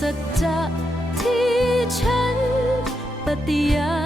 สัจจะที่ฉันปฏิญาณ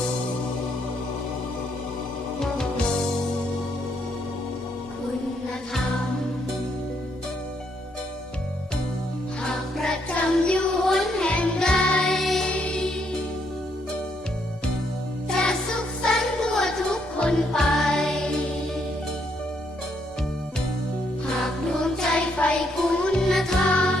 คุณธรรม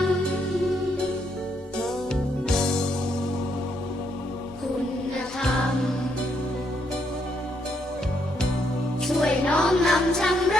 คุณธรรม ช่วยน้อมนำชำระ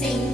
sing.